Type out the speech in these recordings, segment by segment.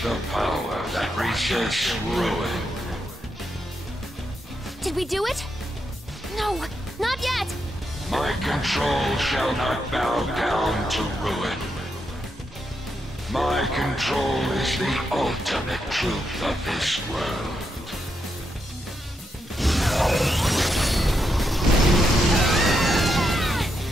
So, this is the power that resists ruin. Did we do it? No, not yet! My control shall not bow down to ruin. My control is the ultimate truth of this world.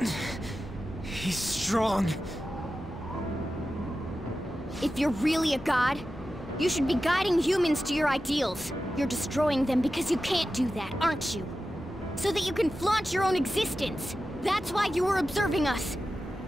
He's strong. If you're really a god, you should be guiding humans to your ideals. You're destroying them because you can't do that, aren't you? So that you can flaunt your own existence. That's why you were observing us.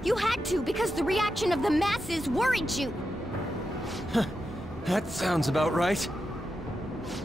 You had to because the reaction of the masses worried you. That sounds about right.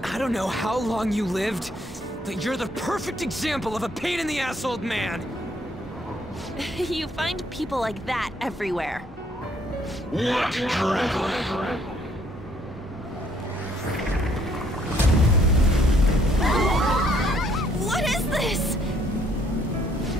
I don't know how long you lived, but you're the perfect example of a pain-in-the-ass old man. you find people like that everywhere. What drivel? What is this?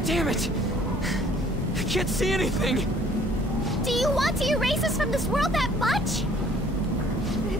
Damn it! I can't see anything! Do you want to erase us from this world that much?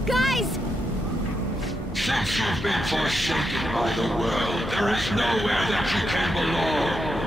Guys, Since you've been forsaken by the world, there is nowhere that you can belong.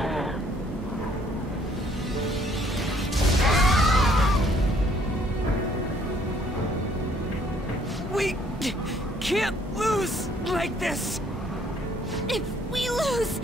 This! if we lose,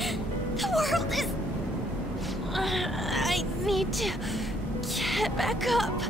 the world is... I need to get back up.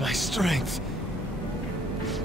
My strength.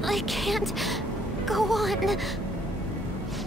I can't go on.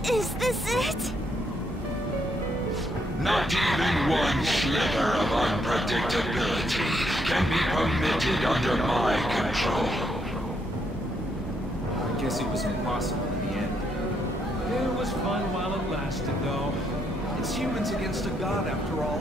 Is this it? Not even one sliver of unpredictability can be permitted under my control. I guess it was impossible in the end. It was fun while it lasted, though. It's humans against a god, after all.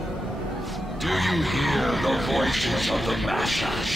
Do you hear the voices of the masses?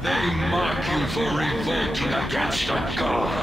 They mock you for revolting against a god.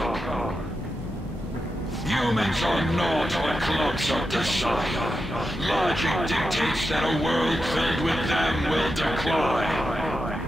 Humans are not our clubs of desire. Logic dictates that a world filled with them will decline.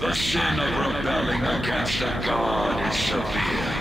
The sin of rebelling against a god is severe.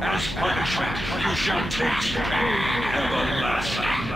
As punishment, you shall taste pain everlasting.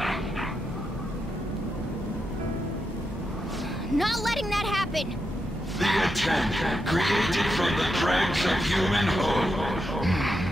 Not letting that happen. The attempt, created from the dregs of human hope.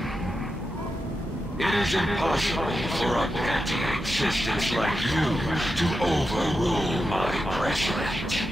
It is impossible for a petty existence like you to overrule my precedent.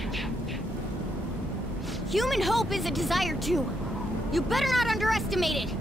Human hope is a desire too. You better not underestimate it.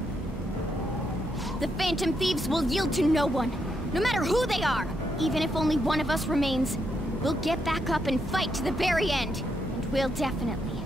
The Phantom Thieves will yield to no one, no matter who they are. Even if only one of us remains, we'll get back up and fight to the very end. And we'll definitely,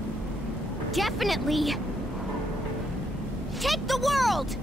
definitely take the world!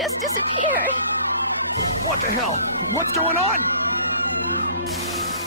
Just disappeared. What the hell? What's going on?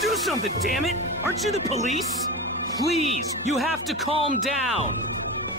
Do something, damn it! Aren't you the police? Please, you have to calm down.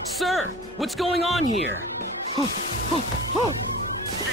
Sir, what's going on here? The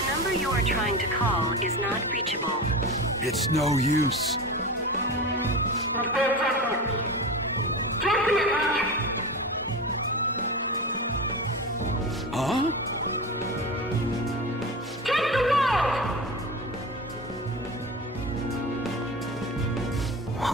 number you are trying to call is not reachable. It's no use. Huh?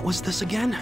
Was this again?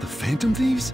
The Phantom Thieves?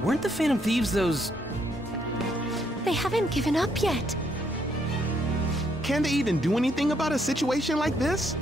Weren't the Phantom Thieves those... They haven't given up yet. Can they even do anything about a situation like this?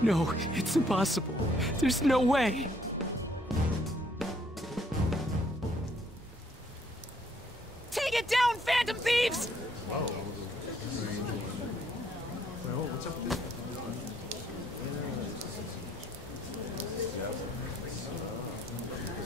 No, it's impossible. There's no way. Take it down, Phantom Thieves!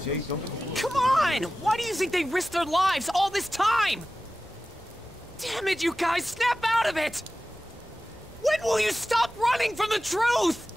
Come on! Why do you think they risked their lives all this time? Damn it, you guys! Snap out of it! When will you stop running from the truth?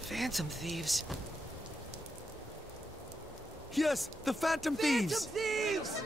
Phantom thieves. Yes, the Phantom Thieves! thieves!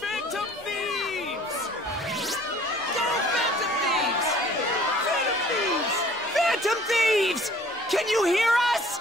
Phantom thieves! Go Phantom thieves! Phantom thieves! Phantom thieves! Can you hear us?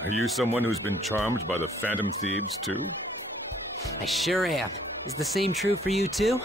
Are you someone who's been charmed by the Phantom Thieves, too? I sure am. Is the same true for you too?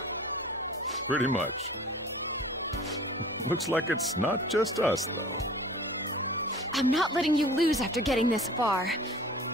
Pretty much. Looks like it's not just us, though. I'm not letting you lose after getting this far.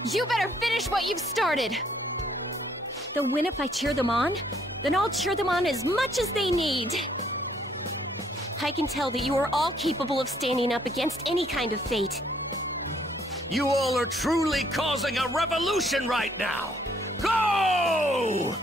You better finish what you've started! They'll win if I cheer them on? Then I'll cheer them on as much as they need. I can tell that you are all capable of standing up against any kind of fate. You all are truly causing a revolution right now! Go!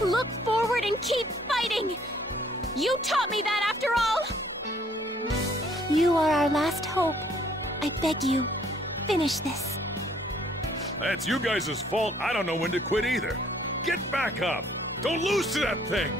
Look forward and keep fighting! You taught me that after all! You are our last hope. I beg you, finish this. That's you guys' fault. I don't know when to quit either. Get back up! Don't lose to that thing!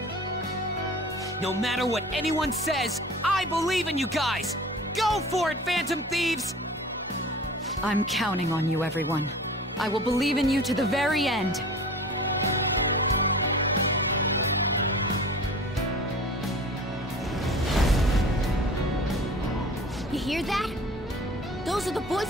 No matter what anyone says, I believe in you guys! Go for it, Phantom Thieves! I'm counting on you, everyone. I will believe in you to the very end.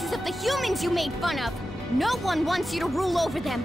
Those are the voices of the humans you made fun of. No one wants you to rule over them.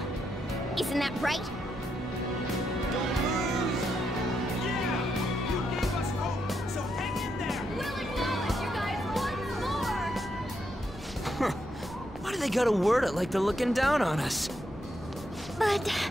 Isn't that right? Why do they gotta word it like they're looking down on us? But... Uh,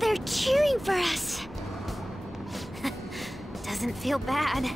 they're cheering for us. Doesn't feel bad.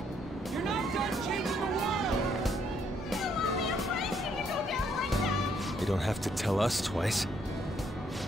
Don't have to tell us twice.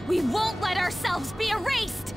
We won't let ourselves be erased!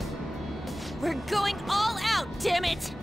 We're going all out, damn it!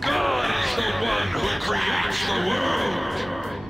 God is the one who creates the world!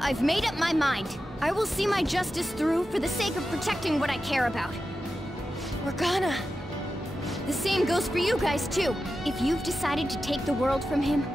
I've made up my mind. I will see my justice through for the sake of protecting what I care about. Morgana! The same goes for you guys, too. If you've decided to take the world from him,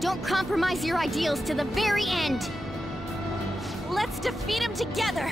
don't compromise your ideals to the very end. Let's defeat him together!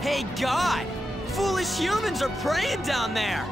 Hey, God! Foolish humans are praying down there!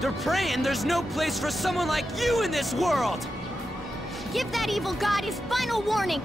They're praying there's no place for someone like you in this world! Give that evil god his final warning.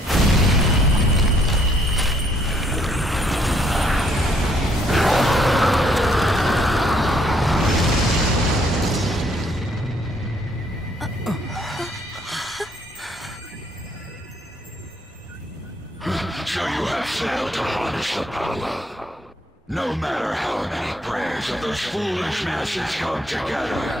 No matter how many prayers of those foolish masses come together.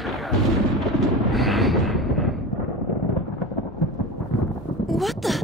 What the?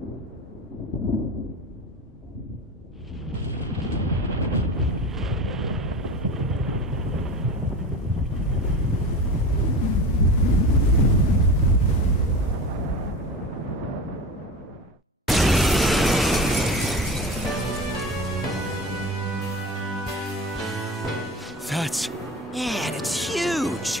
Yeah, and it's huge.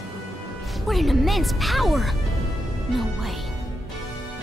What an immense power! No way.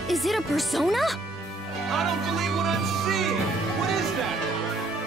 Is it a persona? I don't believe what I'm seeing! What is that?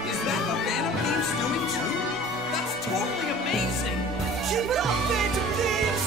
Is that the Phantom Thieves doing too? That's totally amazing! Keep it up, Phantom Thieves!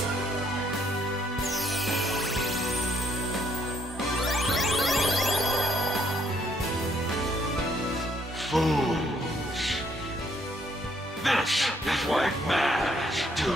Fools. This is what mads do.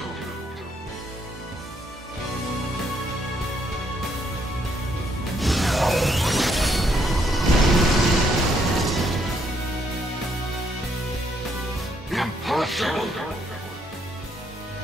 Impossible!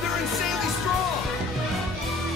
They're insanely strong!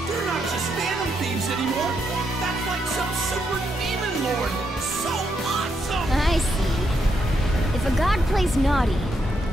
They're not just Phantom Thieves anymore! That's like some super demon lord! So awesome! I see. If a god plays naughty,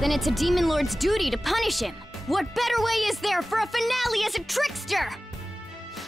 then it's a demon lord's duty to punish him. What better way is there for a finale as a trickster?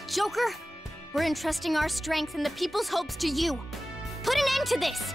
Joker, we're entrusting our strength and the people's hopes to you. Put an end to this!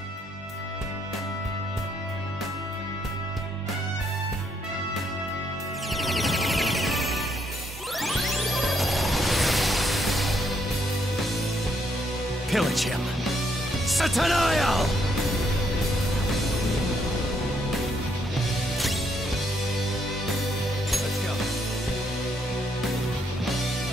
Pillage him. Satanael!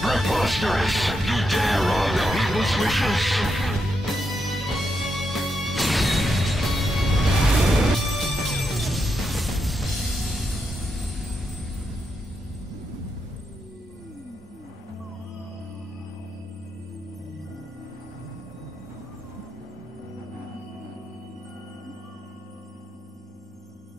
Preposterous! You dare the people's wishes?